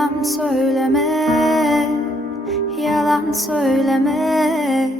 Yalan söyleme, yalan söyleme,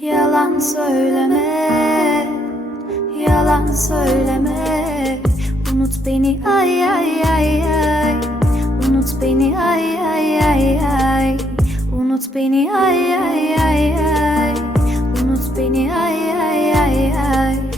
yalan söyleme, yalan söyleme. Unut beni ay ay ay ay, unut beni ay ay ay ay, unut beni ay ay ay ay, unut beni ay ay ay ay.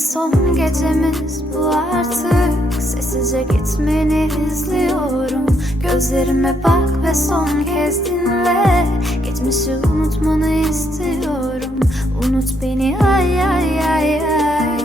Son gecemiz bu artık. Sessizce gitmeni izliyorum. Gözlerime bak ve son kez dinle. Geçmişi unutmanı istiyorum. Unut beni ay ay ay ay.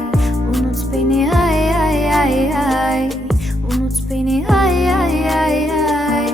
Unut beni ay ay ay ay. Unut beni ay ay ay ay.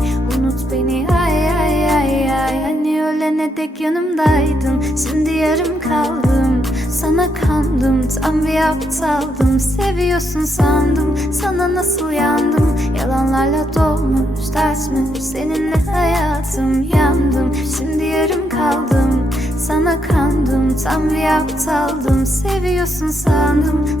Unut beni ay ay ay ay. Hani ölene dek yanımdaydın? Şimdi yarım kaldım Sana kandım tam bir aptaldım. Seviyorsun sandım Sana nasıl yandım Yalanlarla dolmuş dersmiş Seninle hayatım yandım. Şimdi yarım kaldım sana kandım tam bir aptaldım. Seviyorsun sandım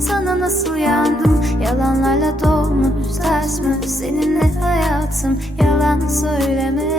sana nasıl yandım Yalanlarla dolmuş taşmış seninle hayatım. Yalan söyleme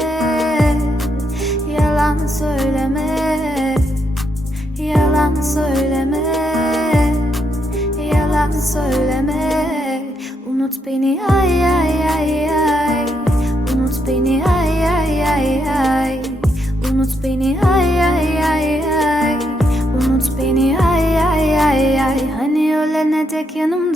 Yalan söyleme söyleme Yalan söyleme. Unut beni ay ay ay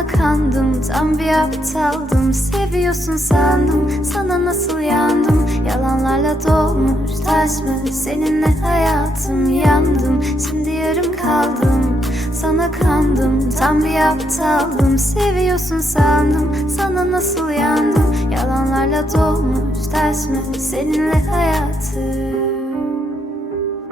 Sana kandım tam bir aptaldım. Seviyorsun sandım Sana nasıl yandım? Yalanlarla dolmuş taşmış Seninle hayatım yandım. Şimdi yarım kaldım. Sana kandım tam bir aptaldım. Seviyorsun sandım sana nasıl yandım? Yalanlarla dolmuş taşmış seninle hayatım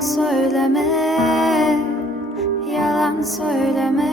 Yalan söyleme Yalan söyleme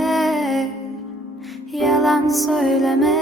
Yalan söyleme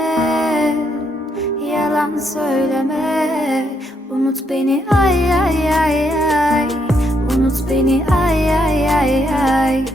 Yalan söyleme. Unut beni ay ay ay ay. Unut beni ay ay ay ay.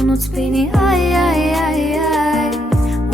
Unut beni ay ay ay ay.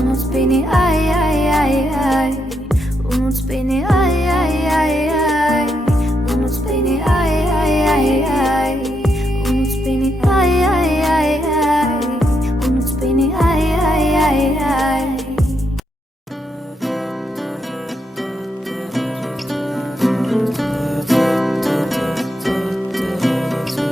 Unut beni ay ay ay ay. Unut beni ay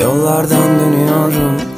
Yollardan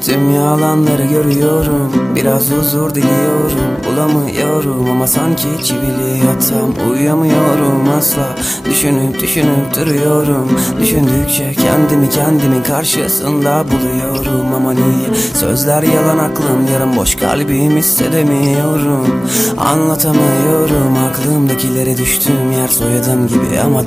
Tüm yalanları görüyorum. Biraz huzur diliyorum. Bulamıyorum ama sanki çivili yatsam Uyuyamıyorum asla. Düşünüp düşünüp duruyorum. Düşündükçe kendimi kendimin karşısında buluyorum. Ama niye? Sözler yalan aklım. Yarım boş kalbim hissedemiyorum. Anlatamıyorum. Aklımdakilere düştüğüm yer soyadım gibi ama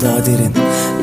daha derin.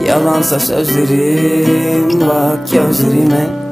Yalansa sözlerim bak gözlerime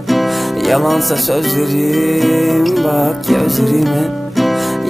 Yalansa sözlerim bak gözlerime.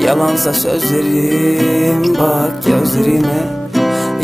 Yalansa sözlerim bak gözlerime.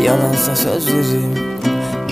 Yalansa sözlerim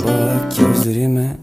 bak gözlerime.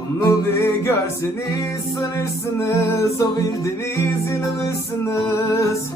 Onu bir görseniz sanırsınız. O bildiniz inanırsınız.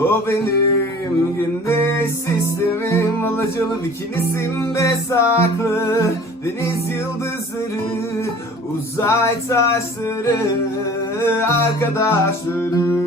O benim güneş sistemim Alacalı bikinisimde saklı. Deniz yıldızları Uzay taşları Arkadaşları.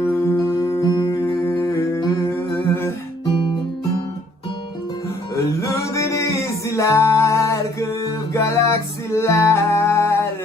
Ölü denizler, kırık galaksiler.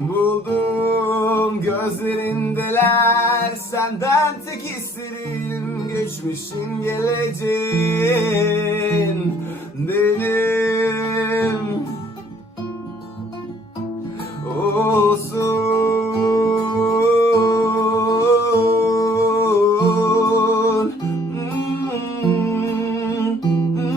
Buldum gözlerindeler Senden tek isterim Geçmişin geleceğin Benim. Olsun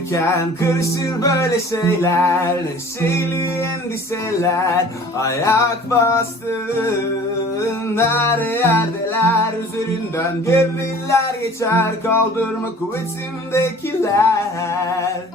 Gelirken karışır böyle şeyler. Neşeli en endişeler Ayak bastığın her yerdeler. Üzerinden devrinler geçer Kaldırma kuvvetimdekiler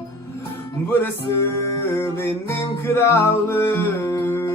Burası benim krallığım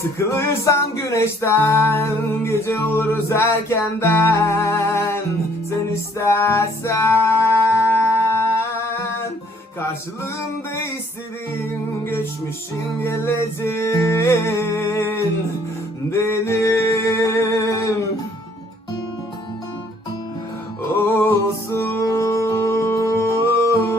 Sıkılırsan güneşten Gece oluruz erkenden. Sen istersen Karşılığında istediğim Geçmişin geleceğin Benim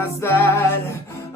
işlemezler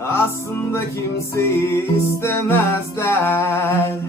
Aslında kimseyi istemezler.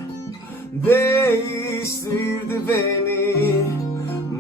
Değiştirdi beni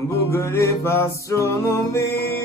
Bu garip astronomi.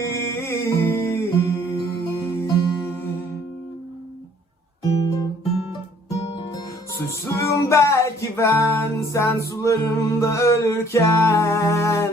Suçluyum belki ben sen sularımda ölürken.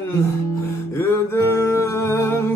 Yürüdüm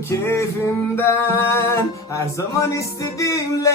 keyfimden. Her zaman istediğimle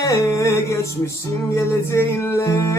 Geçmişim geleceğinle